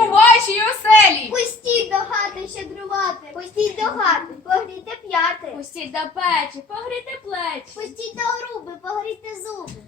у вашій оселі. Пустіть до хати щедрувати. Пустіть до хати, погрійте п'яти. Пустіть до печі, погріти плечі. Пустіть до груби, погрійте зуби.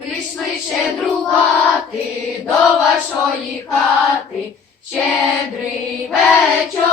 Прийшли щедрувати до вашої хати. Щедрий вечір,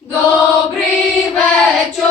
добрий вечір.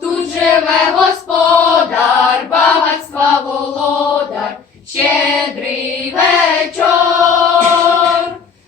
Тут живе господар, багатства володар. Щедрий вечор,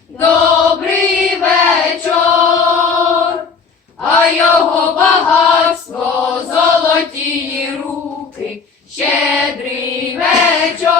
добрий вечор, А його багатство золоті руки, щедрий вечір,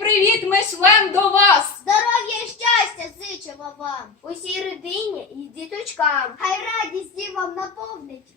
привіт ми шлем до вас. Здоров'я і щастя зичимо вам. Усій родині і діточкам. Хай радість дім вам наповнить.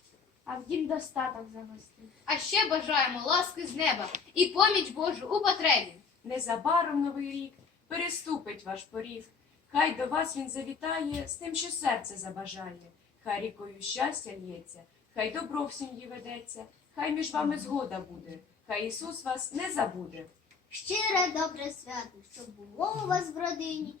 А в дім достаток загостить. А ще бажаємо ласки з неба і поміч Божу у потребі. Незабаром новий рік переступить ваш поріг. Хай до вас він завітає з тим, що серце забажає. Хай рікою щастя лється, хай добро в сім'ї ведеться, хай між вами згода буде, хай Ісус вас не забуде. Щире добре свято, щоб було у вас в родині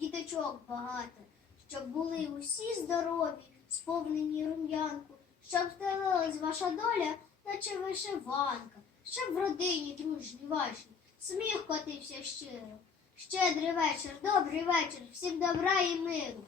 діточок багато, щоб були усі здорові, сповнені рум'янку, щоб стелилась ваша доля, наче вишиванка, щоб в родині дружні ваші сміх котився щиро. Щедрий вечір, добрий вечір, всім добра і миру.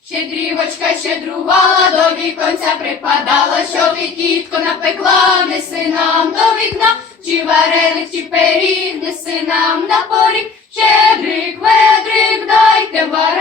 Щедрівочка щедрувала, до віконця припадала, що ти, тітко, напекла, неси нам до вікна, чи вареник, чи пиріг, неси нам на поріг. Щедрик, ведрик, дайте вареник,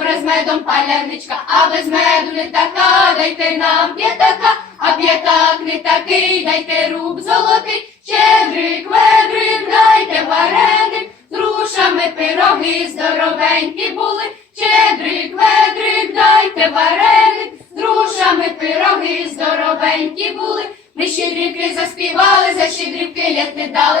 медом паляничка, а без меду не така, дайте нам п'ятака, а п'ятак не такий, дайте руб золотий. Щедрик, ведрик, дайте вареник, з грушами пироги здоровенькі були. Щедрик, ведрик, дайте вареник, з грушами пироги здоровенькі були. Ми щедрівки заспівали, за щедрівки не дали,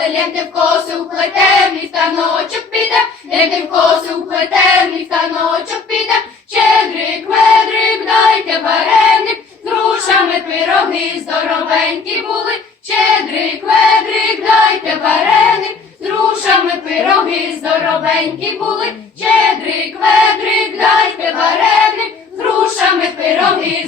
ляти в коси уплетем, і в таночок підем, ляти в коси уплетем, і в таночок підем. Щедрик, ведрик, дайте вареник, з грушами пироги здоровенькі були. Щедрик, ведрик, дайте вареник, з грушами пироги здоровенькі були. Щедрик, ведрик, дайте вареник, з грушами пироги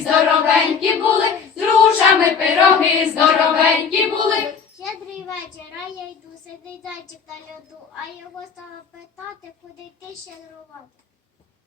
здоровенькі були. З пироги здоровенькі були. Щедрий вечір, а я йду, сидить зайчик на льоду, а його стала питати, куди йти щедрувати.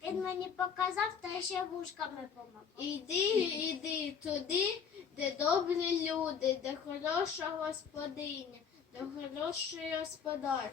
Він мені показав та ще вушками помагав. Іди, іди туди, де добрі люди, де хороша господиня, де хороший господар,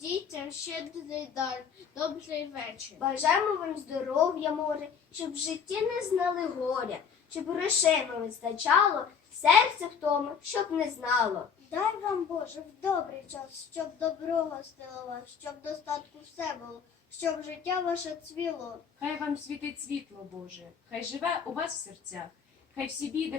дітям щедрий дар. Добрий вечір. Бажаємо вам здоров'я, море, щоб в житті не знали горя, щоб грошей вам вистачало, серце втоми, щоб не знало. Дай вам Боже в добрий час, щоб добро гостило вас, щоб достатку все було, щоб життя ваше цвіло. Хай вам світить світло Боже, хай живе у вас в серцях, хай всі біди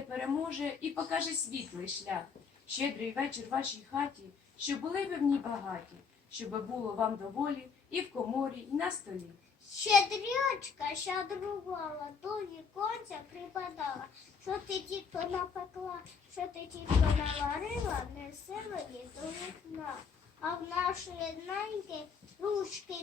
переможе і покаже світлий шлях. Щедрий вечір вашій хаті, щоб були ви в ній багаті, щоб було вам доволі і в коморі, і на столі. Щедрючка щедрувала, до віконця припадала. Що ти тітко напекла, що ти тітко наварила, неси мені до вікна. А в нашої неньки ручки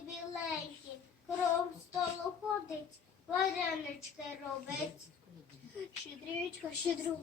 біленькі, кров столу ходить, варенички робить. Щедрючка щедру.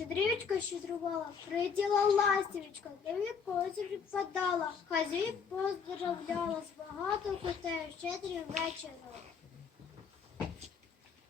Щедрючка щедрувала, приділа ластівочка, до віконця припадала. Хазяїв поздравляла з багато котей, щедрим вечором.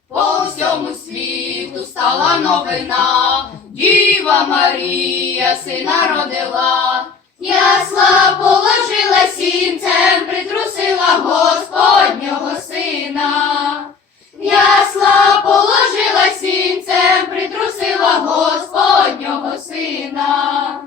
По всьому світу стала новина, Діва Марія сина родила, ясла положила сінцем, притрусила Господнього сина. Ясла положила сінцем, притрусила Господнього сина.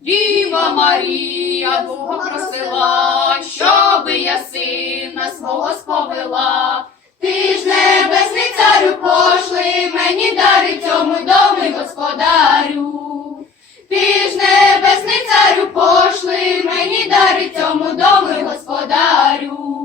Діва Марія Бога просила, щоби я сина свого сповела. Ти ж небесний царю пошли, мені дари цьому дому господарю. Ти ж небесний царю пошли, мені дари цьому дому господарю.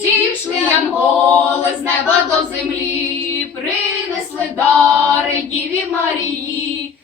Зійшли янголи з неба до землі, принесли дари Діві Марії.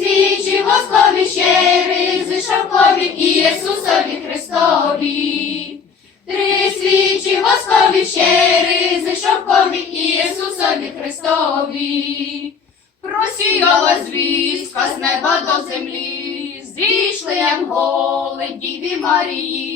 Свічі воскові щери, шовкові і Ісусові Христові. Три свічі воскові щери, шовкові і Ісусові Христові. Просіяла звістка з неба до землі, зійшли янголи Діві Марії.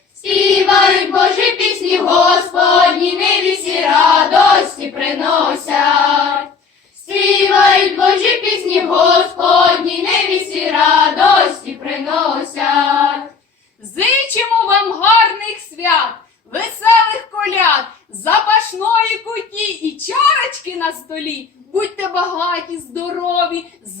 Співають Божі пісні Господні, невісі радості приносять. Співають Божі пісні Господні, невісі радості приносять. Зичимо вам гарних свят, веселих коляд, запашної куті і чарочки на столі. Будьте багаті, здорові, з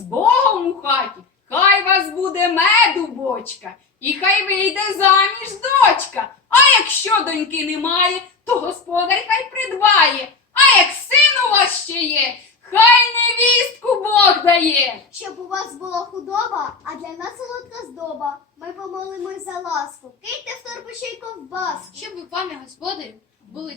Богом у хаті. Хай вас буде меду бочка, і хай вийде заміж дочка. А якщо доньки немає, то господар хай придбає. А як син у вас ще є, хай невістку Бог дає. Щоб у вас була худоба, а для нас солодка здоба. Ми помолимось за ласку. Киньте в торбу ще й ковбаску. Щоб ви, пане господарю, були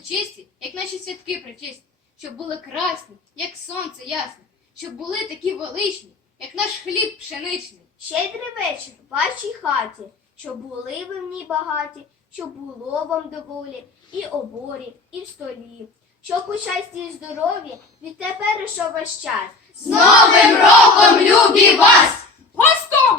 чисті, як наші святки причисті, щоб були красні, як сонце ясне, щоб були такі величні, як наш хліб пшеничний. Щедрий вечір в вашій хаті, щоб були ви в ній багаті, щоб було вам доволі і оборі, і в столі, щоб у щасті і здоров'ї відтепер ішов ваш час. З Новим роком, любі вас! Гостоп,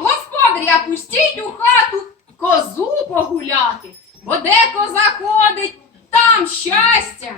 господаря, пустіть у хату козу погуляти, бо де коза ходить, там щастя.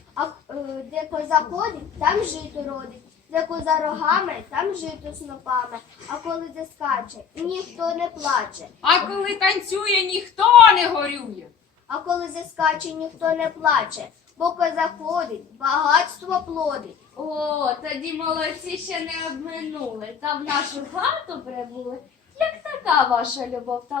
А е, де коза ходить, там жито родить. Де коза рогами, там жито снопами. А коли заскаче, ніхто не плаче. А коли танцює, ніхто не горює. А коли заскаче, ніхто не плаче. Бо коза ходить, багатство плодить. О, тоді молодці ще не обминули, та в нашу хату прибули. Як така ваша любов та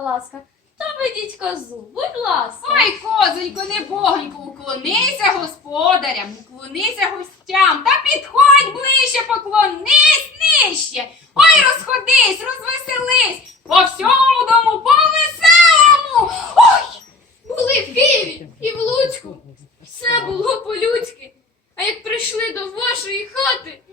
ласка, то ведіть козу, будь ласка. Ой, козонько, небогонько, уклонися господарям, уклонися гостям, та підходь ближче, поклонись нижче. Ой, розходись, розвеселись, по всьому дому по веселому. Ой! Були в Києві і в Луцьку. Все було по-людськи. А як прийшли до вашої хати,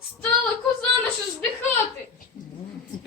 стала коза наша здихати.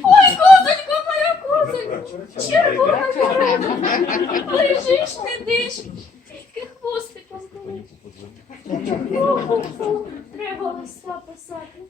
Ой, козонько, червона корона, лежиш, не диш, тільки хвостиком колиш. Треба листа писати,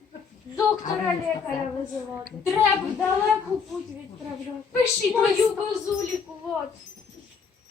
доктора лікаря визивати. Треба. Далеку путь відправляти. Пишіть Мою козу лікувати.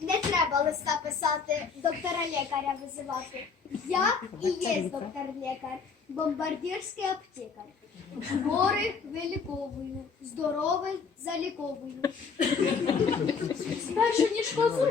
Не треба листа писати, доктора лікаря визивати. Я і є доктор лікар, бомбардирський аптекар. Хворих виліковую, здоровий заліковую. Спершу ніж козу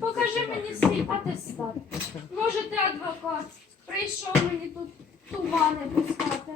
покажи мені свій атестат. Може, ти адвокат, прийшов мені тут тумани пускати.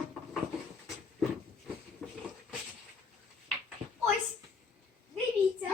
Ось, дивіться,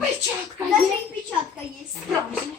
Печатка навіть печатка є. Справжня.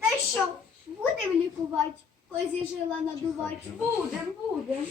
Та що, будемо лікувати? Козі жила надувати. Будем, будем.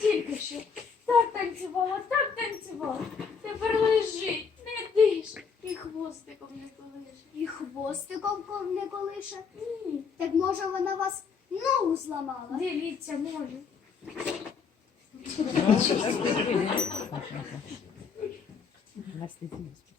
Тільки що так танцювала, так танцювала. Тепер лежить, не диш і хвостиком не колиш. І хвостиком не колише. Ні, Так може вона вас ногу зламала? дивіться, може.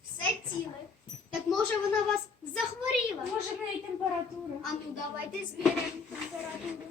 Все ціле. Так може вона вас захворіла? Може, в неї температура. А ну давайте зміряємо температуру.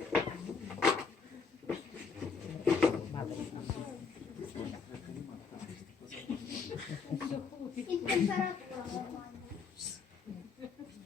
І температура нормальна.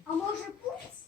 А може пульс?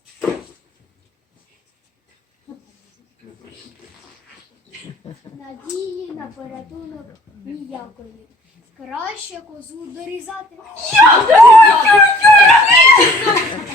Надії на порятунок ніякої. Краще козу дорізати.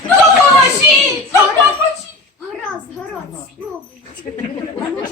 Допоможіть! Допоможіть! Гаразд, гаразд, спробуй.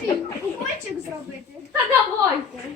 Й укольчик зробити? Та давайте.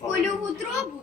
Колю в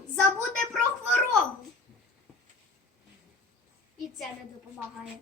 забуде про хворобу. І це не допомагає.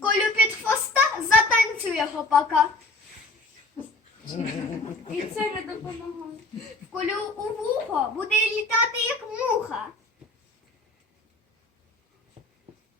Колю під хвоста затанцює гопака. І це не допомагає. Колю у вухо буде літати, як муха.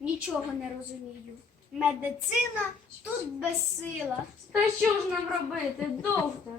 Нічого не розумію. Медицина тут безсила. Та що ж нам робити, докторе?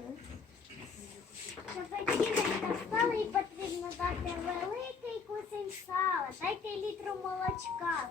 Щоб діточка встала і потрібно дати великий кусень сала, дайте літру молочка.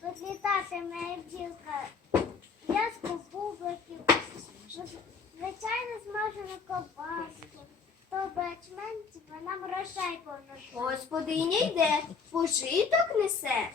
Тут літатиме бджілка, в'язку бубликів, звичайно смажену ковбаску. То бачмен нам грошей понесе. Господиня йде, пожиток несе.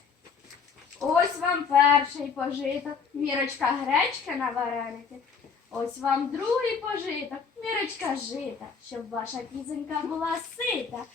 Ось вам перший пожиток, мірочка гречки на вареники. Ось вам другий пожиток, мірочка жита, щоб ваша пізенька була сита.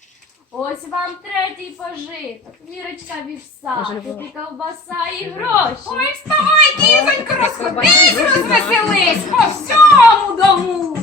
Ось вам третій пожиток, вірочка вівса, тут і ковбаса і гроші. Ой, вставай, кізонько, розходись, розвеселись по всьому дому.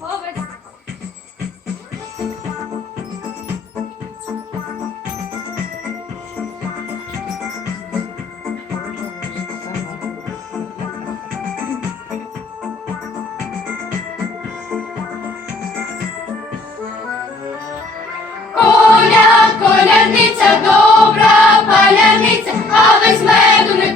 Овець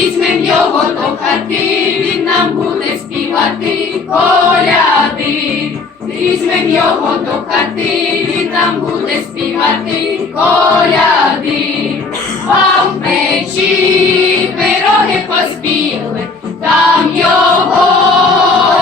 Візьмем його до хати, він нам буде співати коляди. Візьмем його до хати, він нам буде співати коляди. А в печі пироги поспіли, там його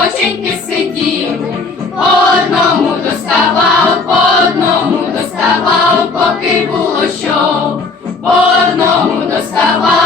оченьки сиділи. По одному доставав, по одному доставав, поки було що. По одному доставав,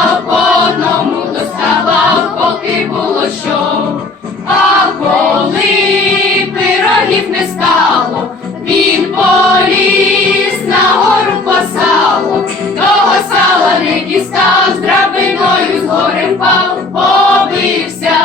пирогів не стало, він поліз на гору по сало, того сала не дістав, з драбиною з гори впав, побився,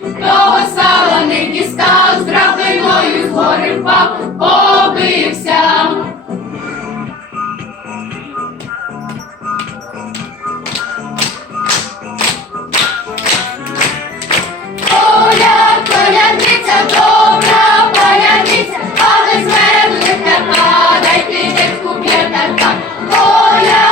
того сала не дістав, з драбиною з гори впав, побився.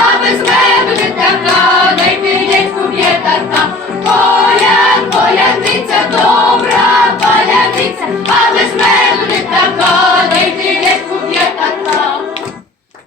Паляниця, а без меду не така, дайте дядьку п'ятака. Коля, колядниця, добра паляниця, а без меду не така, дайте дядьку п'ятака.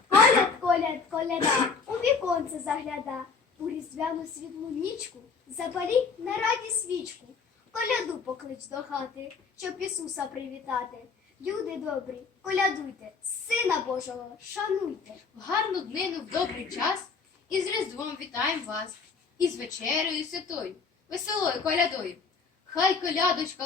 Коляд, коляд, коляда, у віконце загляда, у різдвяну світлу нічку запалі на раді свічку. Коляду поклич до хати, щоб Ісуса привітати. Люди добрі, колядуйте, Сина Божого шануйте. В гарну днину в добрий час і з Різдвом вітаємо вас, і з вечерею святою, веселою колядою. Хай колядочка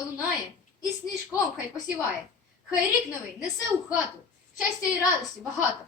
лунає, і сніжком хай посіває. Хай рік новий несе у хату, щастя і радості багато.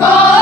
Щоб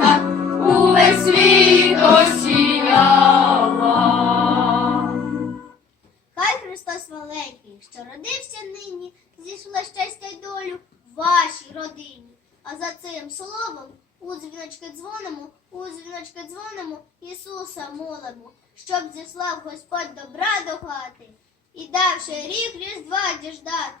маленький, що родився нині, зійшло щастя й долю вашій родині. А за цим словом у дзвіночки дзвонимо, у дзвіночки дзвонимо, Ісуса молимо, щоб зіслав Господь добра до хати і давши рік різдва діждати.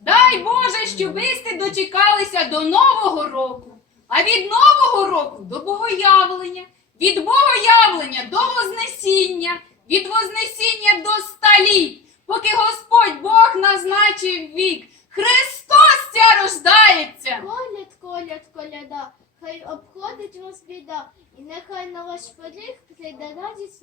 Дай Боже, щоб ви дочекалися до Нового року, а від Нового року до Богоявлення, від Богоявлення до Вознесіння, від Вознесіння до століть, поки Господь Бог назначив вік. Христос ця рождається. Коляд, коляд, коляда, хай обходить вас біда, і нехай на ваш поріг прийде радість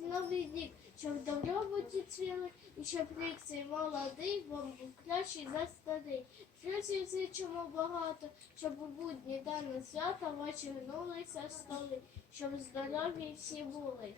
новий рік, щоб добробуті цвіли, і щоб рік цей молодий вам був кращий за старий. Плюсів зичимо багато, щоб у будні дани свята ваші гнулися столи, щоб здорові всі були.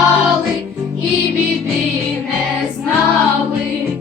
Проживали і біди не знали.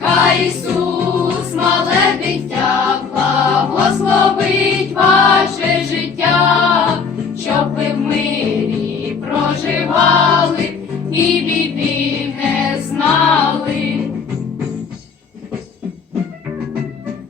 Хай Ісус, мале дитя, благословить ваше життя, щоб ви в мирі проживали і біди не знали.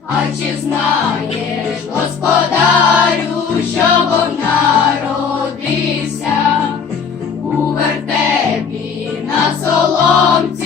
А чи знаєш, господарю, що Бог народився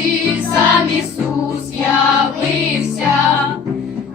всіх сам Ісус явився,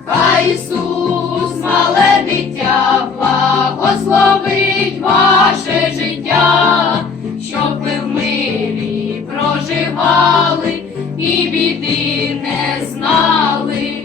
хай Ісус, мале дитя, благословить ваше життя, щоб ви в мирі проживали і біди не знали.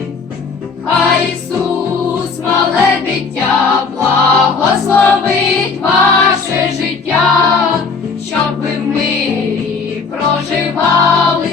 Хай Ісус, мале дитя, благословить ваше життя, щоб ви в мирі проживали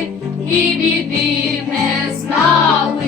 і біди не знали.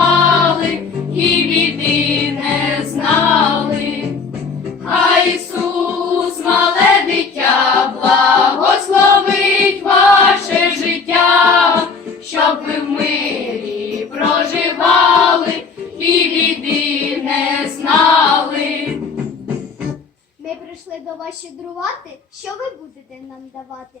Вас щедрувати, що ви будете нам давати?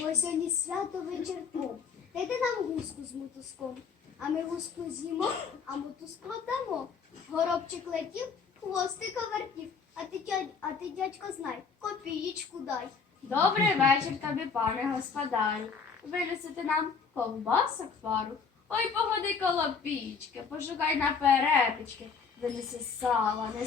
Бо сьогодні свято вечірком. Дайте нам гуску з мотузком. А ми гуску з'їмо, а мотузку дамо. Горобчик летів, хвостика вертів. А ти, а ти, дядько, знай, копієчку дай. Добрий вечір тобі, пане господарю. Винесете нам ковбасок пару. Ой, погоди коло пічки, пошукай на перепічки. Винеси сала, не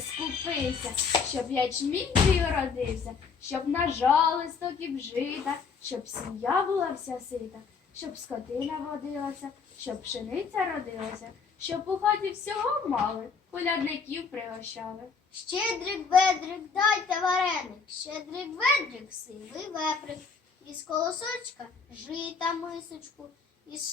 скупися, щоб ячмінь твій родився, щоб нажали стоків жита, щоб сім'я була вся сита, щоб скотина водилася, щоб пшениця родилася, щоб у хаті всього мали, колядників пригощали. Щедрик, ведрик, дайте вареник. Щедрик, ведрик, сивий веприк. Із колосочка жита мисочку, із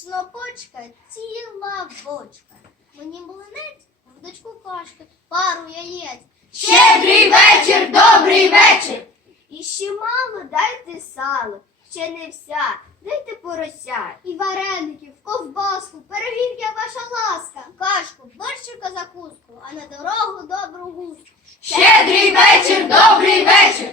снопочка ціла бочка. Мені млинець, дочку кашки, пару яєць. Щедрий вечір, добрий вечір. І ще мало дайте сало, ще не вся, дайте порося. І вареників, ковбаску, пирогів я ваша ласка, кашку, борщика закуску, а на дорогу добру гуску. Щедрий вечір, добрий вечір.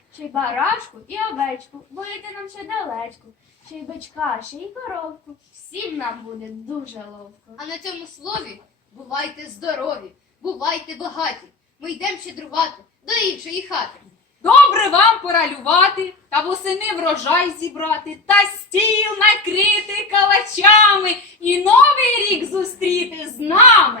Ще й барашку і овечку, бо йти нам ще далечко, ще й бичка, ще й коровку. Всім нам буде дуже ловко. А на цьому слові Бувайте здорові, бувайте багаті. Ми йдемо щедрувати до іншої хати. Добре вам поралювати та восени врожай зібрати, та стіл накрити калачами і новий рік зустріти з нами.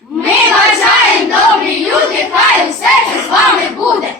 Ми бажаємо добрі люди, хай усе що з вами буде.